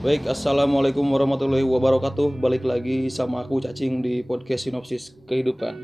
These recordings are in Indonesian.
Baik, assalamualaikum warahmatullahi wabarakatuh. Balik lagi sama aku Cacing di podcast Sinopsis Kehidupan.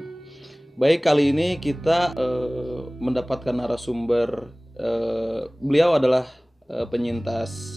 Baik, kali ini kita eh, mendapatkan narasumber. eh, beliau adalah eh, penyintas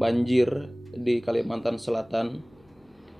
banjir di Kalimantan Selatan,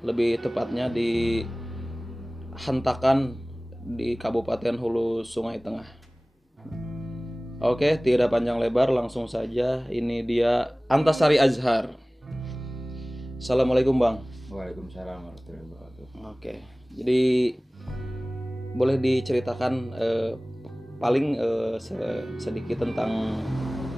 lebih tepatnya di Hantakan di Kabupaten Hulu Sungai Tengah. Oke, tidak panjang lebar, langsung saja. Ini dia Antasari Azhar. Assalamualaikum Bang. Waalaikumsalam warahmatullahi wabarakatuh. Oke, jadi boleh diceritakan eh, paling eh, se- sedikit tentang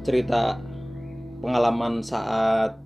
cerita pengalaman saat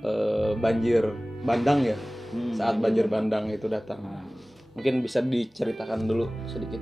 eh, banjir bandang ya, Hmm, saat banjir bandang itu datang. Nah, Mungkin bisa diceritakan dulu sedikit.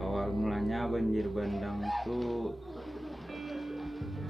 awal mulanya banjir bandang itu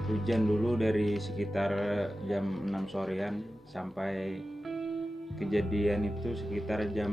hujan dulu dari sekitar jam 6 sorean sampai kejadian itu sekitar jam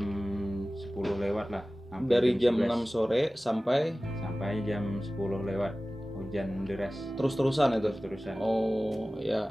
10 lewat lah. Dari jam 6 11. sore sampai sampai jam 10 lewat hujan deras terus-terusan itu. terus-terusan. Oh, ya.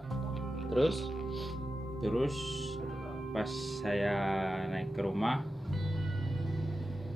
Terus Terus pas saya naik ke rumah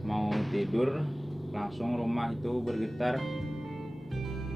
mau tidur langsung rumah itu bergetar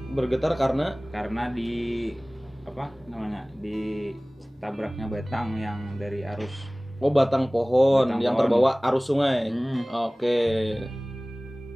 bergetar karena karena di apa namanya di tabraknya batang yang dari arus oh batang pohon Batang yang pohon. terbawa arus sungai. Hmm, Oke.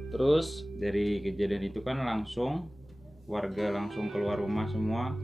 Terus dari kejadian itu kan langsung warga langsung keluar rumah semua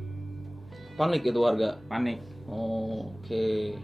panik itu warga. panik Oh, Oke.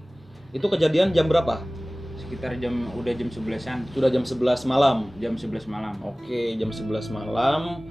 Itu kejadian jam berapa? sekitar jam udah jam 11-an Sudah jam 11 malam. jam 11 malam Oke, jam 11 malam.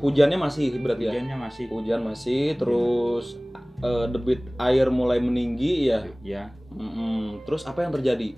Hujannya masih berarti ya? hujannya masih Hujan masih, terus eh, debit air mulai meninggi ya. ya Mm-mm. Terus apa yang terjadi?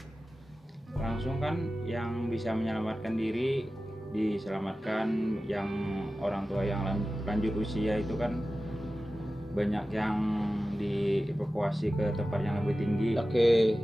langsung kan yang bisa menyelamatkan diri diselamatkan yang orang tua yang lan- lanjut usia itu kan banyak yang dievakuasi ke tempat yang lebih tinggi Oke.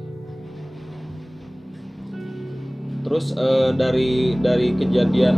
Terus eh, dari dari kejadian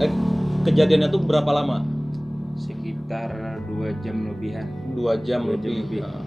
eh kejadiannya tuh berapa lama? sekitar dua jam lebihan Dua jam Dua jam lebih. lebih. Nah,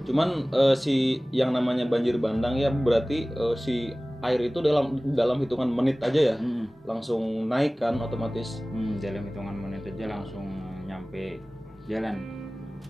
Cuman eh, si yang namanya banjir bandang ya berarti eh, si air itu dalam dalam hitungan menit aja ya Hmm, langsung naik kan otomatis. hmm, dalam hitungan menit aja langsung nyampe jalan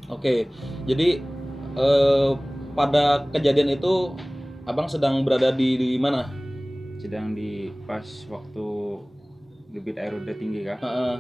Oke. Jadi eh, pada kejadian itu abang sedang berada di di mana? sedang di pas waktu debit air udah tinggi kak Heeh,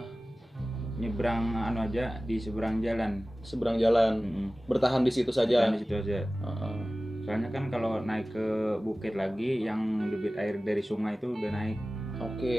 nyebrang anu aja di seberang jalan seberang jalan. Hmm, Bertahan di situ saja. di situ aja Heeh. Soalnya kan kalau naik ke bukit lagi yang debit air dari sungai itu udah naik. Oke,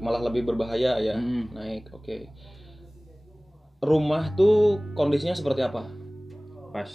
malah lebih berbahaya ya. Mm. Naik, oke. Rumah tuh kondisinya seperti apa? Pas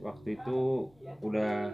waktu itu udah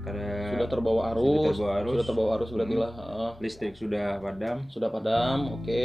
kada Sudah terbawa arus. sudah terbawa arus. Sudah terbawa arus berarti Mm. lah. heeh. listrik sudah padam, Sudah padam, oke.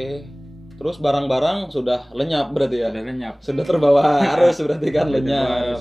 Terus barang-barang sudah lenyap berarti ya? sudah lenyap. Sudah terbawa arus berarti kan Sudah lenyap.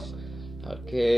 Oke.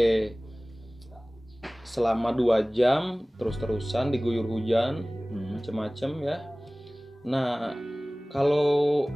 Selama dua jam terus-terusan diguyur hujan, Hmm. macem-macem ya. Nah, kalau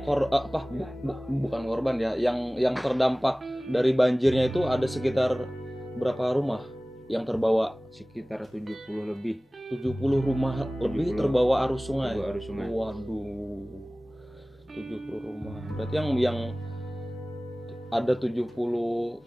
kor apa bu- bu- bukan korban ya, yang yang terdampak dari banjirnya itu ada sekitar berapa rumah yang terbawa? Sekitar 70 lebih 70 rumah lebih 70. terbawa arus sungai. arus sungai. Waduh. 70 rumah. Berarti yang yang ada 70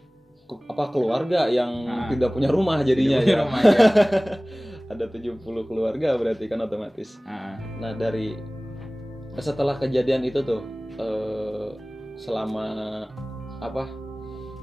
ke- apa keluarga yang Nah. tidak punya rumah jadinya punya ya. rumah, ya. ada 70 keluarga berarti kan otomatis. Ah, Nah, dari setelah kejadian itu tuh eh, selama apa?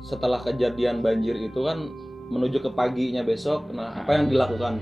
Setelah kejadian banjir itu kan menuju ke paginya besok. Nah, apa yang dilakukan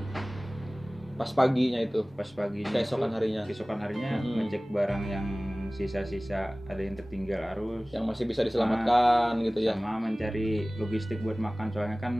pas paginya itu? pas pagi Keesokan harinya keesokan harinya Mm-mm. ngecek barang yang sisa-sisa ada yang tertinggal arus yang masih bisa diselamatkan gitu ya. sama mencari logistik buat makan soalnya kan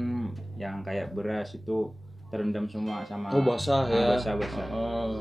yang kayak beras itu terendam semua sama Oh, basah Ah, ya. basah basah Heeh.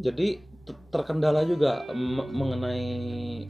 Jadi terkendala juga mengenai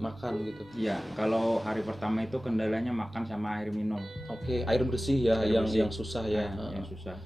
makan gitu. Iya, kalau hari pertama itu kendalanya makan sama air minum. Oke, air bersih ya Air yang bersih. yang susah ya. Heeh. yang susah.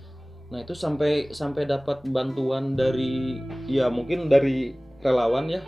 Nah itu sampai sampai dapat bantuan dari ya mungkin dari relawan ya.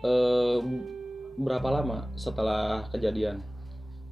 Eh, berapa lama setelah kejadian?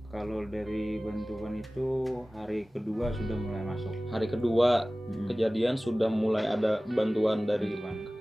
kalau dari bantuan itu hari kedua sudah mulai masuk Hari kedua Mm-mm. kejadian sudah mulai ada bantuan dari Bantuan.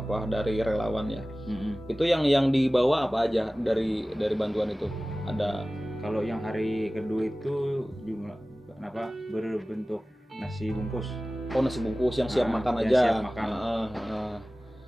Apa dari relawan ya. Mm-mm. Itu yang yang dibawa apa aja dari dari bantuan itu? Ada kalau yang hari kedua itu jumlah kenapa berbentuk nasi bungkus oh nasi bungkus yang siap Ah, makan yang aja. siap makan. Ah, ah.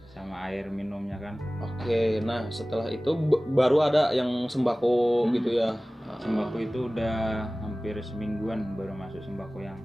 sama air minumnya kan Oke, nah setelah itu b- baru ada yang sembako Hmm. gitu ya. Ah, sembako itu udah hampir semingguan baru masuk sembako yang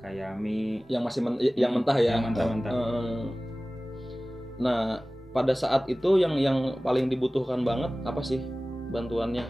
kayak mie yang masih men- yang Hmm, mentah ya. yang mentah-mentah. Eh, nah, pada saat itu yang yang paling dibutuhkan banget apa sih bantuannya?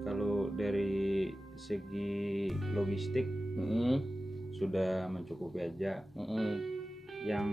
kalau dari segi logistik Mm-mm, sudah mencukupi aja mm-mm. yang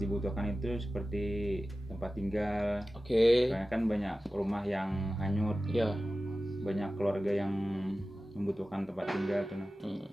dibutuhkan itu seperti tempat tinggal Oke, Soalnya kan banyak rumah yang hanyut ya. banyak keluarga yang membutuhkan tempat tinggal tuh. Mm.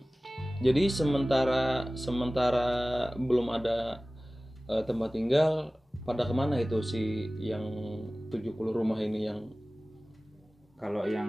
Jadi sementara sementara belum ada eh, tempat tinggal, pada ke mana itu si yang 70 rumah ini yang kalau yang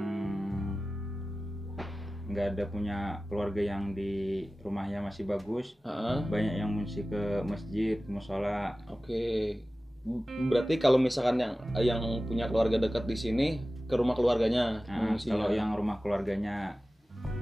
nggak ada punya keluarga yang di rumahnya masih bagus Ah, banyak yang mengungsi ke masjid musola Oke. B- Berarti kalau misalkan yang yang punya keluarga dekat di sini ke rumah keluarganya Nah, mengungsinya. kalau yang rumah keluarganya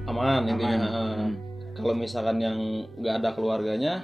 aman intinya. aman ah. hmm, Kalau misalkan yang nggak ada keluarganya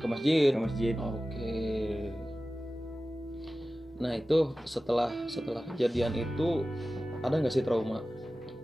ke masjid. ke masjid Oke. Nah itu setelah setelah kejadian itu ada nggak sih trauma?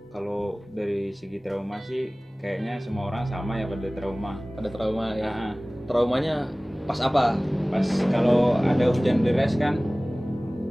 kalau dari segi trauma sih kayaknya semua orang sama ya pada trauma Ada trauma ya? Nah, Traumanya pas apa? pas kalau ada hujan deras kan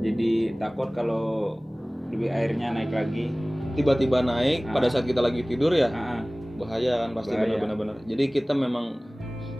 jadi takut kalau lebih airnya naik lagi Tiba-tiba naik Ah. pada saat kita lagi tidur ya? Ah, ah. bahaya kan pasti benar-benar jadi kita memang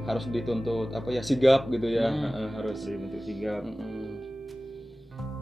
harus dituntut apa ya sigap gitu ya. Hmm. Harus. Bentuk sigap. Mm-mm.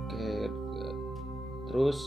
oke terus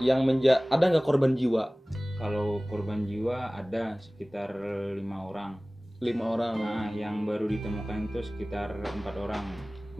yang menja ada nggak korban jiwa? Kalau korban jiwa ada sekitar lima orang. Lima orang. Nah yang baru ditemukan itu sekitar empat orang.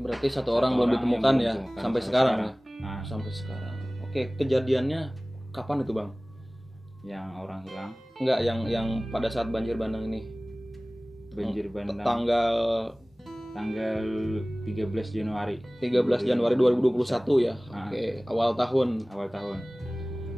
Berarti satu, Satu orang belum orang ditemukan yang ya? belum ditemukan sampai sampai sekarang, sekarang. ya nah. Sampai sekarang. Oke kejadiannya kapan itu bang? Yang orang hilang? Nggak yang yang pada saat banjir bandang ini banjir bandang. Tanggal tanggal 13 Januari. 13 Januari 2021 ya. Ah. oke awal tahun. Awal tahun.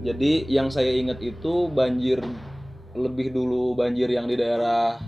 Jadi yang saya ingat itu banjir lebih dulu banjir yang di daerah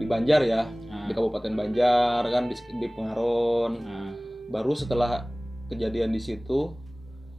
di Banjar ya, nah, di Kabupaten Banjar kan di, di Pengaron. nah, Baru setelah kejadian di situ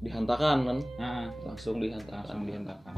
dihantakan kan, nah, langsung dihantakan. langsung dihentakkan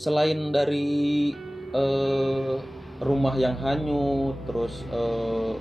Selain dari eh, rumah yang hanyut, terus eh,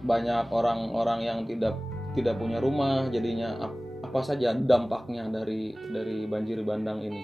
banyak orang-orang yang tidak tidak punya rumah, jadinya ap- apa saja dampaknya dari dari banjir bandang ini?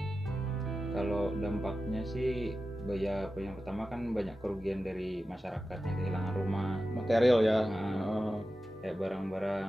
kalau dampaknya sih ya yang pertama kan banyak kerugian dari masyarakat yang kehilangan rumah Material ya. Ah. Heeh. kayak barang-barang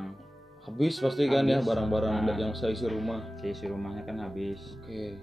habis pasti kan ya barang-barang Nah. yang seisi rumah. isi rumahnya kan habis Oke.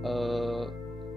Eh,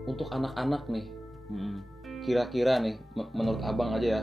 untuk anak-anak nih, Mm. kira-kira nih, me- menurut abang aja ya,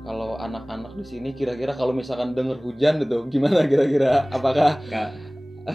kalau anak-anak di sini kira-kira kalau misalkan denger hujan gitu, gimana kira-kira? Apakah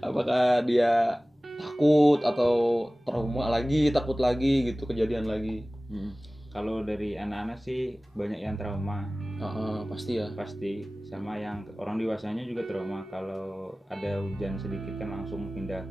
apakah dia takut atau trauma lagi, takut lagi gitu, kejadian lagi? mm. kalau dari anak-anak sih banyak yang trauma Ah, ah, pasti ya. pasti sama yang orang dewasanya juga trauma kalau ada hujan sedikit kan langsung pindah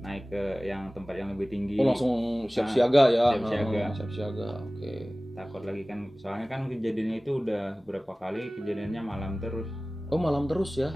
naik ke yang tempat yang lebih tinggi Oh langsung siap siaga ya. siap siaga. Ah, siap siaga. Oke. takut lagi kan soalnya kan kejadiannya itu udah berapa kali kejadiannya malam terus Oh malam terus ya?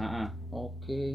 Oke.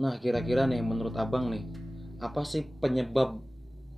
Nah, kira-kira nih menurut Abang nih, apa sih penyebab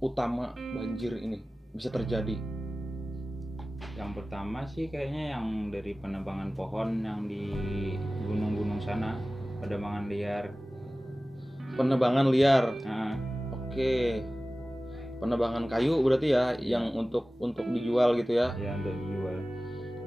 utama banjir ini bisa terjadi? yang pertama sih kayaknya yang dari penebangan pohon yang di gunung-gunung sana penebangan liar Penebangan liar. Ah, Oke. Penebangan kayu berarti ya yang untuk untuk dijual gitu ya ya udah dijual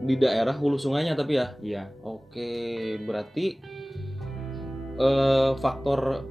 di daerah hulu sungainya tapi ya. iya Oke, berarti eh faktor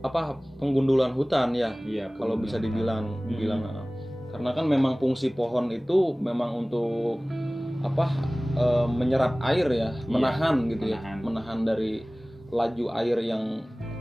apa penggundulan hutan ya iya kalau bisa dibilang Hmm. dibilang uh, karena kan memang fungsi pohon itu memang untuk apa eh, menyerap air ya, menahan gitu ya, menahan. menahan dari laju air yang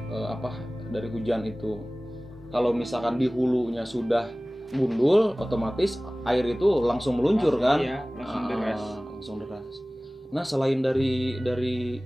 eh, apa dari hujan itu. Kalau misalkan di hulunya sudah gundul, otomatis air itu langsung meluncur kan? Iya, langsung Ah, deras. langsung deras. Nah selain dari dari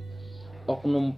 oknum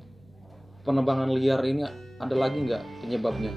penebangan liar ini ada lagi nggak penyebabnya?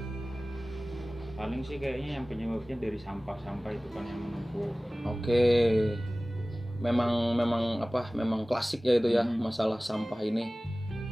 Paling sih kayaknya yang penyebabnya dari sampah-sampah itu kan yang menumpuk. Oke, memang memang apa? Memang klasik ya itu ya Mhm. masalah sampah ini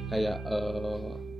kayak eh,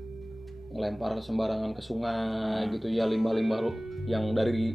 ngelempar sembarangan ke sungai Hmm. gitu ya limbah-limbah yang dari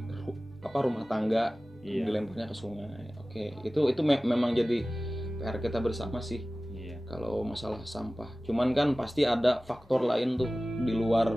apa rumah tangga Iya. dilemparnya ke sungai. Oke, itu itu me- memang jadi PR kita bersama sih. Iya. kalau masalah sampah. Cuman kan pasti ada faktor lain tuh di luar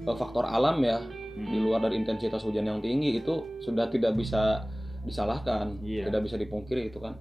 eh, faktor alam ya, Mm. di luar dari intensitas hujan yang tinggi itu sudah tidak bisa disalahkan, Iya. tidak bisa dipungkiri itu kan.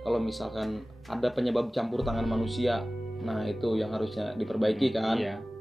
Kalau misalkan ada penyebab campur tangan manusia, nah itu yang harusnya diperbaiki kan. Iya, Nah,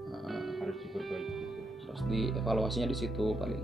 harus diperbaiki. harus dievaluasinya di situ paling.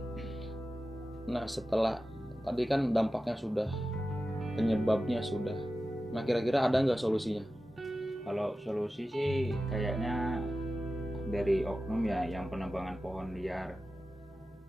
Nah setelah tadi kan dampaknya sudah, penyebabnya sudah. Nah kira-kira ada nggak solusinya? Kalau solusi sih kayaknya dari oknum ya yang penebangan pohon liar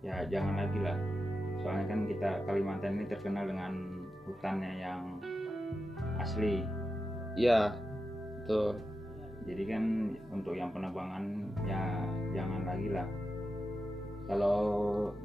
ya jangan lagi lah. Soalnya kan kita Kalimantan ini terkenal dengan hutannya yang asli. Ya, tuh. Jadi kan untuk yang penebangan ya jangan lagi lah. Kalau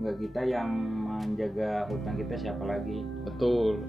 nggak kita yang menjaga hutan kita siapa lagi? Betul.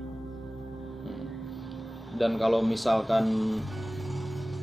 Dan kalau misalkan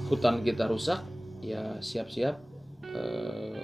hutan kita rusak, ya siap-siap eh,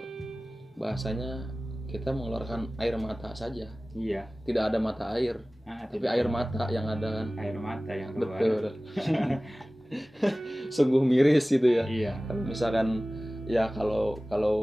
bahasanya kita mengeluarkan air mata saja. Iya. Tidak ada mata air, Ah, tapi air mata yang ada kan. air mata yang keluar. Betul. Sungguh miris gitu ya. Iya. Kalau misalkan ya kalau kalau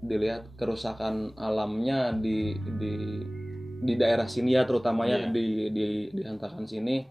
dilihat kerusakan alamnya di di di daerah sini ya terutamanya Iya. di di di Hantakan sini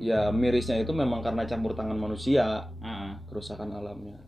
ya mirisnya itu memang karena campur tangan manusia Ah, kerusakan alamnya.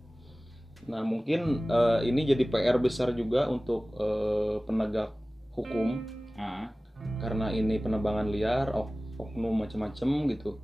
Nah mungkin eh, ini jadi PR besar juga untuk eh, penegak hukum ah, karena ini penebangan liar, ok- oknum macam-macam gitu.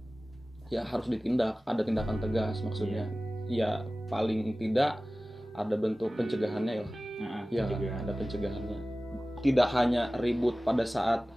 Ya harus ditindak, ada tindakan tegas maksudnya. Ya paling tidak ada bentuk pencegahannya ya. ah, Ya pencegahan. ada pencegahannya. Tidak hanya ribut pada saat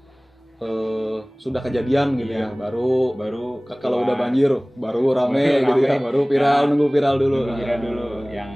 eh, sudah kejadian gitu Iya. ya, baru baru kalau udah banjir baru rame Baru gitu ya rame. baru viral Nah, nunggu viral dulu dulu kira Ah. dulu yang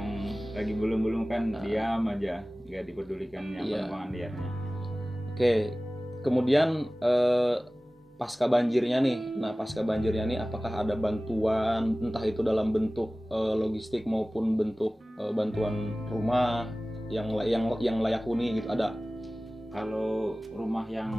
lagi belum belum kan Nah. diam aja nggak dipedulikan yang Iya. liarnya oke kemudian eh, pasca banjirnya nih. Nah pasca banjirnya nih apakah ada bantuan entah itu dalam bentuk eh, logistik maupun bentuk eh, bantuan rumah yang yang yang layak huni gitu ada? Kalau rumah yang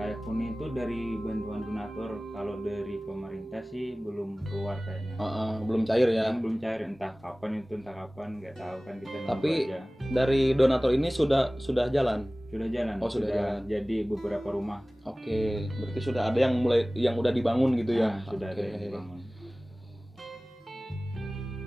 layak huni itu dari bantuan donatur. Kalau dari pemerintah sih belum keluar kayaknya. Ah, ah, belum cair ya? Yang belum cair entah kapan itu entah kapan nggak tahu kan kita Tapi- aja. dari donatur ini sudah sudah jalan? Sudah jalan Oh, sudah jalan. jadi beberapa rumah. Oke berarti sudah ada yang mulai yang udah dibangun gitu ya? Nah, sudah ada Oke. yang dibangun.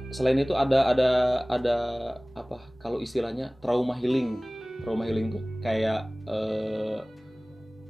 Selain itu ada ada ada apa kalau istilahnya trauma healing. Trauma healing tuh kayak eh,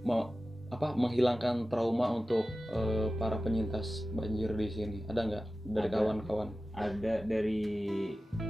me- apa menghilangkan trauma untuk eh, para penyintas banjir di sini. Ada nggak? Dari kawan-kawan. Ada dari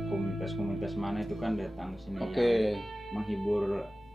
komunitas-komunitas mana itu kan datang ke sini oke. yang menghibur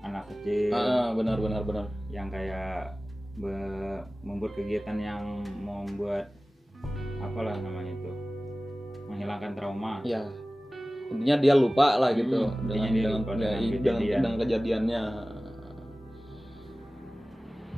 anak kecil. Ah benar benar benar. Yang kayak be- membuat kegiatan yang membuat apalah namanya itu menghilangkan trauma. Ya. Intinya dia lupa lah gitu. Hmm, dengan dia dengan, lupa. ya, dengan dengan, kejadian. dengan kejadiannya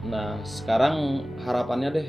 nah sekarang harapannya deh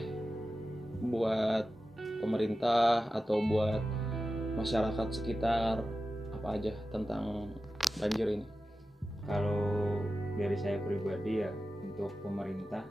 buat pemerintah atau buat masyarakat sekitar apa aja tentang banjir ini? Kalau dari saya pribadi ya untuk pemerintah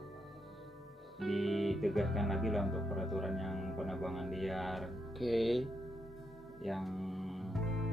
ditegakkan lagi lah untuk peraturan yang penebangan liar. Oke. Yang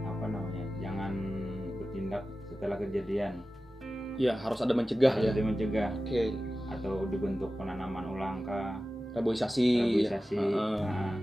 apa namanya jangan bertindak setelah kejadian. Ya harus ada mencegah ya. Harus mencegah. Oke atau dibentuk penanaman ulang kah? Reboisasi. Reboisasi. Ya. Heeh. Nah,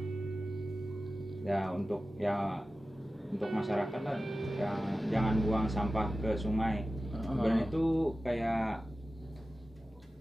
ya untuk ya untuk masyarakat lah. Ya, jangan buang sampah ke sungai. Sebenarnya itu kayak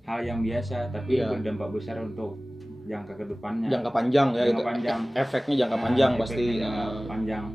hal yang biasa tapi Iya. berdampak besar untuk jangka ke depannya. Jangka panjang ya Jangka itu panjang. efeknya jangka Nah, panjang efeknya pasti. jangka Nah, panjang.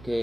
Oke.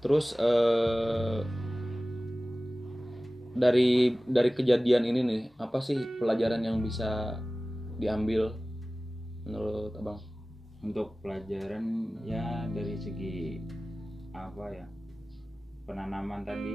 Terus eh, dari dari kejadian ini nih apa sih pelajaran yang bisa diambil menurut abang? Untuk pelajaran ya dari segi apa ya penanaman tadi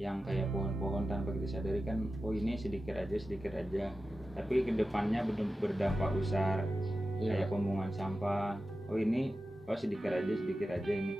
yang kayak pohon-pohon tanpa kita sadari kan oh ini sedikit aja sedikit aja. Tapi ke depannya berdampak besar Iya. kayak pembuangan sampah. Oh ini oh sedikit aja sedikit aja ini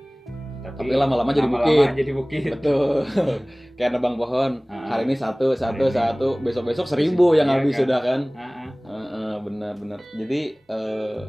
Tapi lama-lama jadi lama-lama bukit. jadi bukit betul kayak nebang pohon Ah. hari ini satu satu ini. satu besok besok seribu yang Iya habis kan? sudah kan Ah, ah. Heeh, benar benar jadi eh,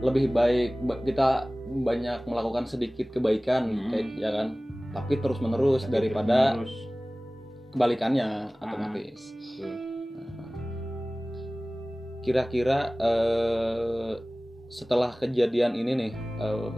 lebih baik ba- kita banyak melakukan sedikit kebaikan Mhm. kayak ya kan tapi terus menerus Tapi daripada terus-menerus. kebalikannya Ah. otomatis. Nah, kira-kira eh, setelah kejadian ini nih eh,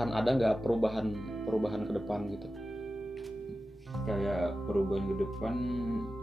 akan ada nggak perubahan perubahan ke depan gitu? Kayak perubahan ke depan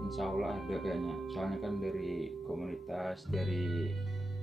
insya Allah ada kayaknya. Soalnya kan dari komunitas dari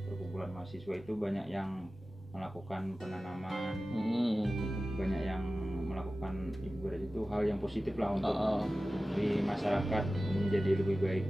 perkumpulan mahasiswa itu banyak yang melakukan penanaman. Hmm. banyak yang melakukan ibarat itu hal yang positif lah untuk di masyarakat menjadi lebih baik.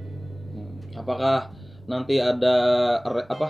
Hmm. Apakah nanti ada apa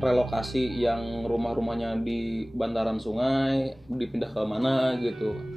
relokasi yang rumah-rumahnya di bantaran sungai dipindah ke mana gitu?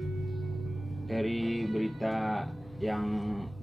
dari berita yang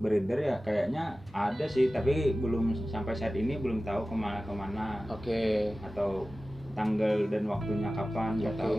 beredar ya kayaknya ada sih tapi belum sampai saat ini belum tahu ke mana ke mana Oke. atau tanggal dan waktunya kapan nggak Oke. tahu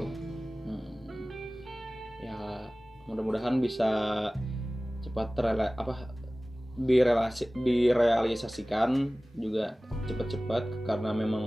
Hmm. Ya mudah-mudahan bisa cepat terela apa direlasi direalisasikan juga cepat-cepat karena memang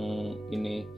ini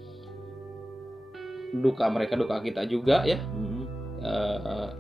duka mereka duka kita juga ya Mhm. Eh,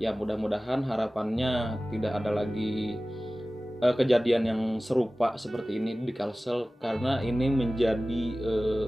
ya mudah-mudahan harapannya tidak ada lagi eh, kejadian yang serupa seperti ini di Kalsel karena ini menjadi eh,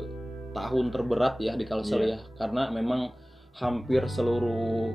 tahun terberat ya di Kalsel Iya. ya karena memang hampir seluruh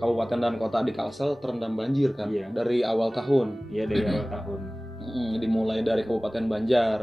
kabupaten dan kota di Kalsel terendam banjir kan Iya. dari awal tahun Iya dari awal tahun. Mm, dimulai dari Kabupaten Banjar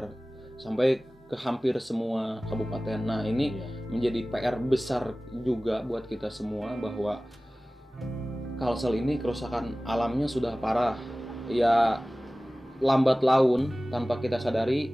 sampai ke hampir semua kabupaten. Nah, ini Iya. menjadi PR besar juga buat kita semua bahwa Kalsel ini kerusakan alamnya sudah parah. Ya lambat laun tanpa kita sadari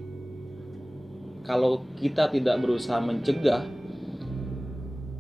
kalau kita tidak berusaha mencegah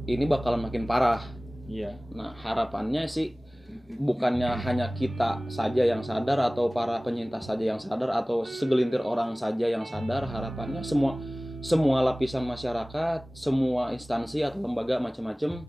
ini bakalan makin parah. Iya. Nah, harapannya sih bukannya hanya kita saja yang sadar atau para penyintas saja yang sadar atau segelintir orang saja yang sadar harapannya semua semua lapisan masyarakat semua instansi atau lembaga macam-macam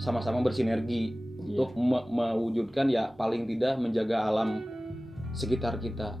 sama-sama bersinergi Iya. untuk me- mewujudkan ya paling tidak menjaga alam sekitar kita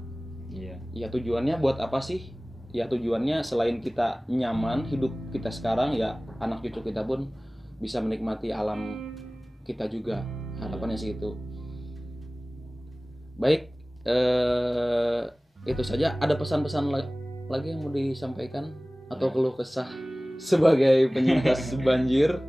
Iya. ya tujuannya buat apa sih ya tujuannya selain kita nyaman hidup kita sekarang ya anak cucu kita pun bisa menikmati alam kita juga harapannya sih itu. Baik eh, itu saja. Ada pesan-pesan la- lagi yang mau disampaikan? Atau Ya. keluh kesah sebagai penyintas banjir?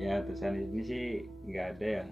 Ya tulisan ini sih nggak ada ya.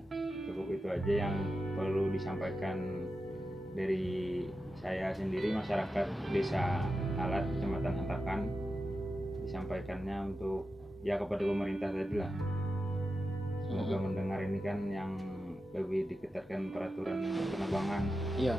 Cukup itu aja yang perlu disampaikan dari saya sendiri masyarakat desa Alat Kecamatan Hentakan. Disampaikannya untuk ya kepada pemerintah tadi lah. Semoga mendengar ini kan yang lebih diketatkan peraturan penerbangan. iya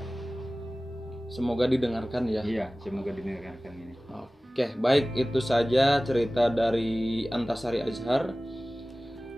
semoga didengarkan ya Iya, semoga didengarkan ini. Oke, baik itu saja cerita dari Antasari Azhar,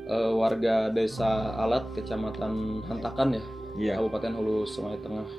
eh, warga desa Alat, kecamatan Hantakan ya, Iya. Kabupaten Hulu Sungai Tengah,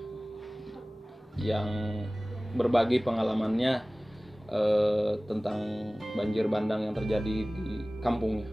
yang berbagi pengalamannya eh, tentang banjir bandang yang terjadi di kampungnya.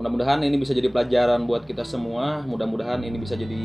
Mudah-mudahan ini bisa jadi pelajaran buat kita semua. Mudah-mudahan ini bisa jadi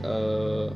eh,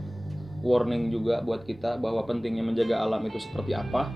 warning juga buat kita bahwa pentingnya menjaga alam itu seperti apa.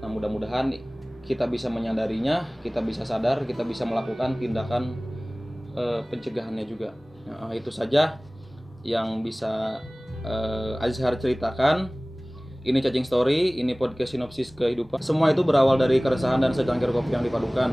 Nah, mudah-mudahan kita bisa menyadarinya, kita bisa sadar, kita bisa melakukan tindakan eh, pencegahannya juga. Nah, itu saja yang bisa eh, Azhar ceritakan. Ini cacing story, ini podcast sinopsis kehidupan. Semua itu berawal dari keresahan dan secangkir kopi yang dipadukan.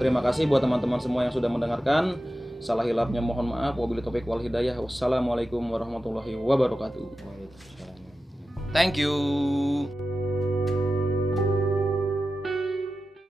Terima kasih buat teman-teman semua yang sudah mendengarkan. Salah hilapnya mohon maaf. Wabillahi taufiq wal hidayah. Wassalamualaikum warahmatullahi wabarakatuh. Thank you.